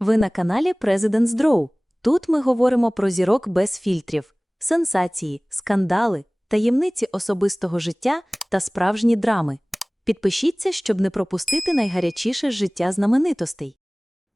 Ви на каналі President's Draw. Тут ми говоримо про зірок без фільтрів, сенсації, скандали, таємниці особистого життя та справжні драми. Підпишіться, щоб не пропустити найгарячіше життя знаменитостей.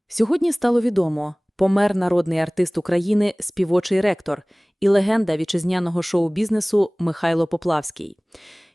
Сьогодні стало відомо – помер народний артист України, співочий ректор і легенда вітчизняного шоу-бізнесу Михайло Поплавський.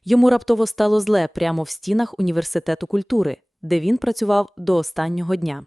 Йому раптово стало зле прямо в стінах Університету культури, де він працював до останнього дня.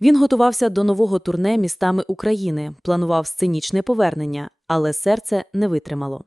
Він готувався до нового турне містами України, планував сценічне повернення, але серце не витримало.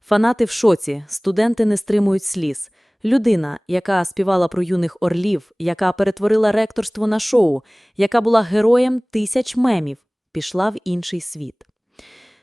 Фанати в шоці, студенти не стримують сліз. Людина, яка співала про юних орлів, яка перетворила ректорство на шоу, яка була героєм тисяч мемів, пішла в інший світ.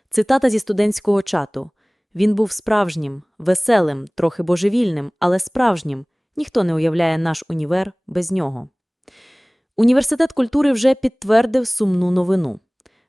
Цитата зі студентського чату. Він був справжнім, веселим, трохи божевільним, але справжнім. Ніхто не уявляє наш універ без нього. Університет культури вже підтвердив сумну новину.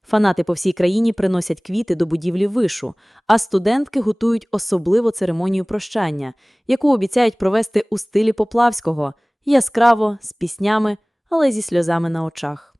Фанати по всій країні приносять квіти до будівлі вишу, а студентки готують особливу церемонію прощання, яку обіцяють провести у стилі Поплавського, яскраво, з піснями, але зі сльозами на очах.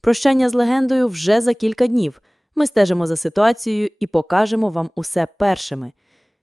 Прощання з легендою вже за кілька днів. Ми стежимо за ситуацією і покажемо вам усе першими.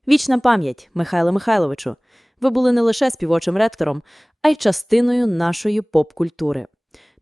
Вічна пам'ять, Михайло Михайловичу. Ви були не лише співочим ректором, а й частиною нашої поп-культури.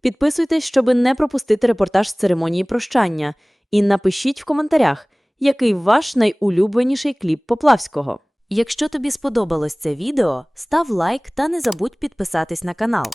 Підписуйтесь, щоб не пропустити репортаж з церемонії прощання, і напишіть в коментарях, який ваш найулюбленіший кліп Поплавського. Якщо тобі сподобалось це відео, став лайк та не забудь підписатись на канал.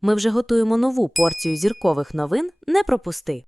Ми вже готуємо нову порцію зіркових новин. Не пропусти!